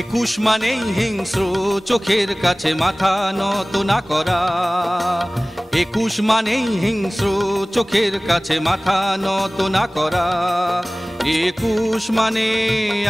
একুশ মানেই হিংস্র, চোখের কাছে মাথা নত না করা। একুশ মানেই হিংস্র, চোখের কাছে মাথা নত না করা। একুশ মানে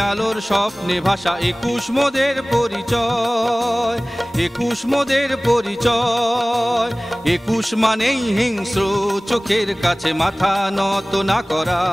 আলোর স্বপ্নে ভাষা একুশ মোদের পরিচয়। একুশ মোদের পরিচয়। একুশ মানেই হিংস্র, চোখের কাছে মাথা নত না করা।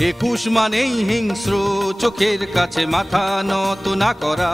একুশ মানেই হিংস্র, চোখের কাছে মাথা নত না করা।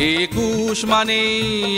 একুশ মানে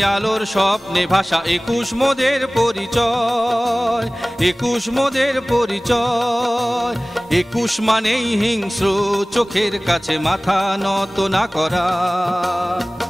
আলোর স্বপ্নে ভাষা একুশ মোদের পরিচয়। একুশ মোদের পরিচয়। একুশ মানেই হিংস্র, চোখের কাছে মাথা নত না করা।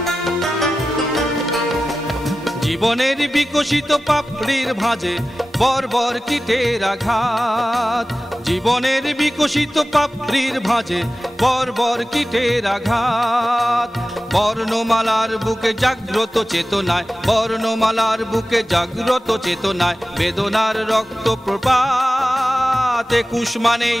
জীবনের বিকশিত পাপড়ির ভাঁজে বর্বর কীটের আঘাত। জীবনের বিকশিত পাপড়ির ভাঁজে বর্বর কীটের আঘাত। বর্ণমালার বুকে জাগ্রত চেতনায়, বর্ণমালার বুকে জাগ্রত চেতনায় বেদনার রক্ত প্রপাত। একুশ মানেই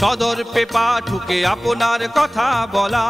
সদর পেপা ঠুকে আপনার কথা বলা।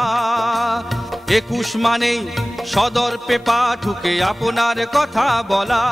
একুশ মানেই সদর পেপা ঠুকে আপনার কথা বলা।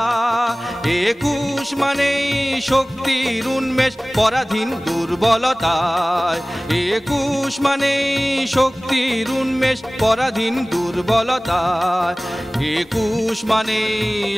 একুশ মানেই শক্তির উন্মেষ, পরাধীন দুর্বলতায়। একুশ মানেই শক্তির উন্মেষ, পরাধীন দুর্বলতায়। একুশ মানে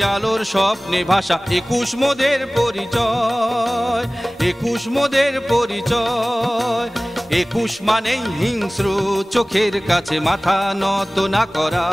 আলোর স্বপ্নে ভাষা একুশ মোদের পরিচয়। একুশ মোদের পরিচয়। একুশ মানেই হিংস্র, চোখের কাছে মাথা নত না করা।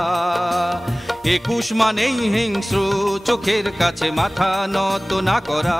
একুশ মানেই হিংস্র, চোখের কাছে মাথা নত না করা।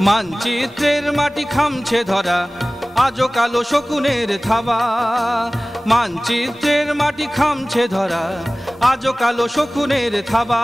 মানচিত্রের মাটি খামছে ধরা, আজও কালো শকুনের থাবা। মানচিত্রের মাটি খামছে ধরা, আজও কালো শকুনের থাবা।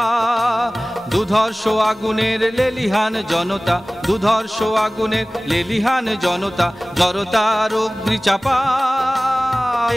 দুধর্ষ আগুনের লেলিহান জনতা, দুধর্ষ আগুনের লেলিহান জনতা, জড়তার অগ্নি চাপা।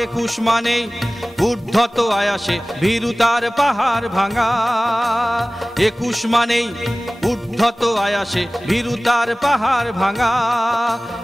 একুশ মানেই ঊর্ধ্বত আয়াসে ভীরুতার পাহাড় ভাঙা। একুশ মানেই ঊর্ধ্বত আয়াসে ভীরুতার পাহাড় ভাঙা।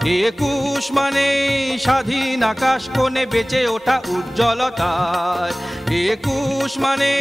একুশ মানে স্বাধীন আকাশ কোণে বেঁচে ওঠা উজ্জ্বলতায়। একুশ মানে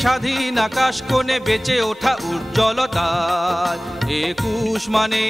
স্বাধীন আকাশ কোণে বেঁচে ওঠা উজ্জ্বলতায়। একুশ মানে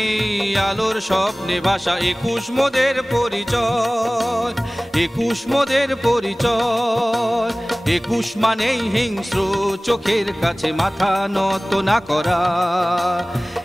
আলোর স্বপ্নে ভাষা একুশ মোদের পরিচয়। একুশ মোদের পরিচয়। একুশ মানেই হিংস্র চোখের কাছে মাথা নত না করা।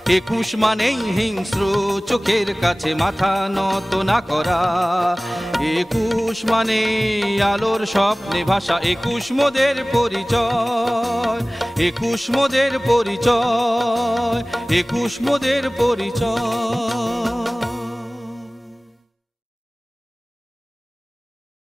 একুশ মানেই হিংস্র চোখের কাছে মাথা নত না করা। একুশ মানে আলোর স্বপ্নে ভাষা একুশ মোদের পরিচয়। একুশ মোদের পরিচয়, একুশ মোদের পরিচয়।